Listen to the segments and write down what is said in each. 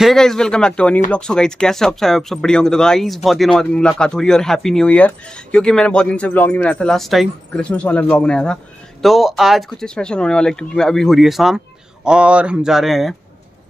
Hey guys welcome back to new blog so guys कैसे आप सब? बढ़िया होंगे? तो गाइस बहुत दिनों बाद मुलाकात हो रही है और हैप्पी न्यू ईयर क्योंकि मैंने बहुत दिन से व्लॉग नहीं बनाया था लास्ट टाइम क्रिसमस वाला व्लॉग बनाया था। तो आज कुछ स्पेशल होने वाला है, क्योंकि अभी हो रही है शाम, और हम जा रहे हैं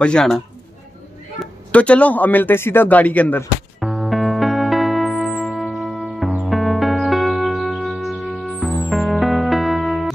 बजाना। तो चलो, अब मिलते हैं सीधा गाड़ी के अंदर।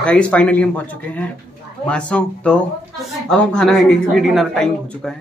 गाइस फाइनली हम पहुँच चुके हैं। मासों तो अब हम खाना खाएँगे क्योंकि डिनर टाइम हो चुका है।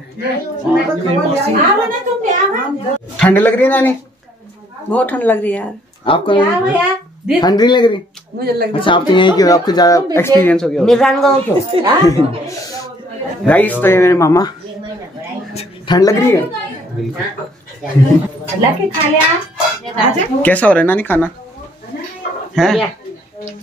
ठंड लग रही है नानी? बहुत ठंड लग रही है यार। आपको ठंड नहीं लग रही? मुझे लग अच्छा आप तो यहीं के आपको ज़्यादा एक्सपीरियंस हो गया होगा। गाइस तो ये मेरे मामा। ठंड लग रही है? कैसा हो रहा है नानी खाना? है?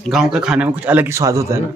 गाँव के खाने में कुछ अलग ही स्वाद होता है ना।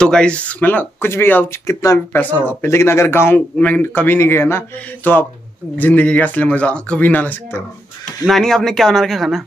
तो गाइस मतलब कुछ भी आप कितना भी पैसा हो आप पे लेकिन अगर गाँव में कभी नहीं गए ना तो आप ज़िंदगी का असली मज़ा कभी ना ले सकते हो। नानी आपने क्या बना रखा खाना?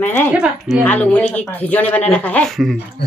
मैंने आलू मूली की खिजौने बना रखा है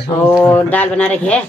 और दाल बना रखी है।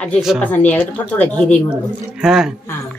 अब जिसको पसंद नहीं आएगा तो थोड़ा थोड़ा घी देंगे। है? हाँ।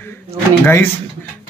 गाइस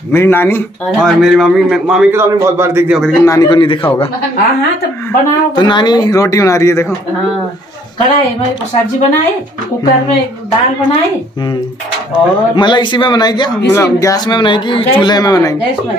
मेरी नानी और मेरी मामी मामी को तो आपने बहुत बार देख दिया होगा लेकिन नानी को नहीं देखा होगा। हाँ हाँ तो बनाओ तो नानी रोटी बना रही है देखो। हाँ। कढ़ाई में सब्ज़ी बनाए कुकर में दाल बनाए। हम्म। और मतलब इसी में बनाई क्या? मतलब गैस में बनाई कि चूल्हे में बनाई? गैस में।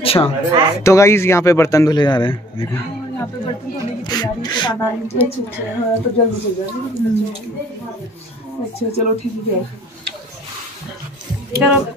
अच्छा। तो गाइस यहाँ पे बर्तन धुले जा रहे हैं। देखो।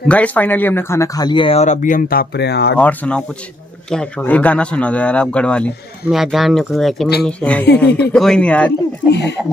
गाइस फाइनली हमने खाना खा लिया है और अभी हम ताप रहे हैं और सुनाओ कुछ। क्या एक गाना सुना दो यार आप गढ़वाली। मैं जानने गया मैंने सुना कोई नहीं यार।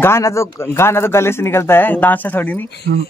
गाना तो गाना तो गले से निकलता है दांत से थोड़ी नहीं।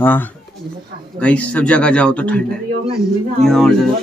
हाँ गाइस सब जगह जाओ तो ठंड है। यहाँ और ज़्यादा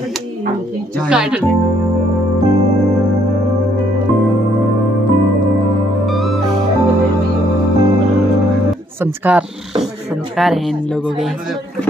संस्कार संस्कार है इन लोगों के।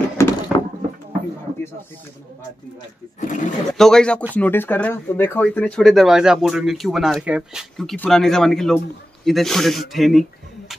तो गाइस आप कुछ नोटिस कर रहे हो? तो देखो, इतने छोटे दरवाजे आप बोल रहे होंगे, क्यों बना रखे हैं? क्योंकि पुराने जमाने के लोग इतने छोटे तो थे नहीं।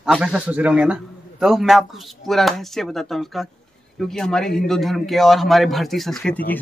आप ऐसा सोच रहे होंगे ना? तो मैं आपको पूरा रहस्य बताता हूँ उसका क्योंकि हमारे हिंदू धर्म के और हमारे भारतीय संस्कृति के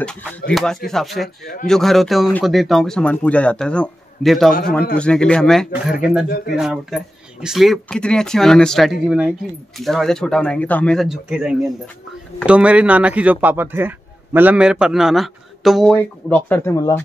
रिवाज के हिसाब से जो घर होते हैं, उनको देवताओं के समान पूजा जाता है। तो देवताओं के समान पूजने के लिए हमें घर के अंदर झुक के जाना पड़ता है। इसलिए कितनी अच्छी उन्होंने स्ट्रैटेजी बनाई कि दरवाज़ा छोटा बनाएँगे तो हमेशा झुक के जाएँगे अंदर। तो मेरे नाना की जो पापा थे मतलब मेरे पर नाना तो वो एक डॉक्टर थे मतलब।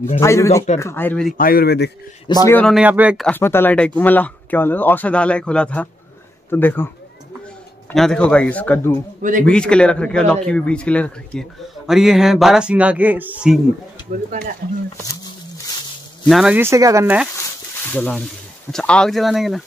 घरेलू आयुर्वेदिक। आयुर्वेदिक। इसलिए उन्होंने यहाँ पे एक अस्पताल टाइप मतलब क्या बोलते औषधालय खोला था। तो देखो यहाँ देखो गाइस कद्दू। बीज के लिए रख रखे हैं लौकी भी बीज के लिए रख रखी है। और ये है बारह सिंगा के सींग। नाना जी से क्या करना है? जलाने के लिए। अच्छा आग जलाने के लिए।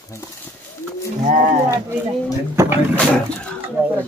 तो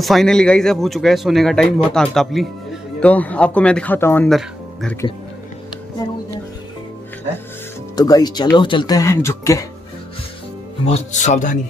फाइनली गाइस अब हो चुका है सोने का टाइम बहुत आग ताप ली। तो आपको मैं दिखाता हूँ अंदर घर के। तो गाइस चलो चलते हैं झुक के। बहुत सावधानी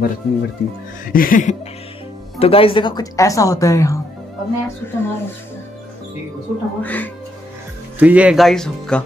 बरतनी है तो गाइस देखो कुछ ऐसा होता है यहाँ। तो ये गाइस हुक्का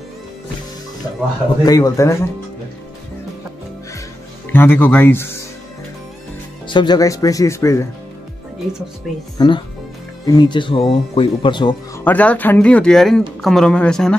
हुक्का ही बोलते हैं ना यहाँ देखो गाइस सब जगह स्पेस ही स्पेस है। ये सब स्पेस है ना? नीचे सो कोई ऊपर सो और ज़्यादा ठंडी होती है यार इन कमरों में वैसे है ना?